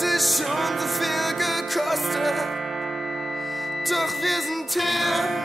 dich schon so viel gekostet, doch wir sind hier.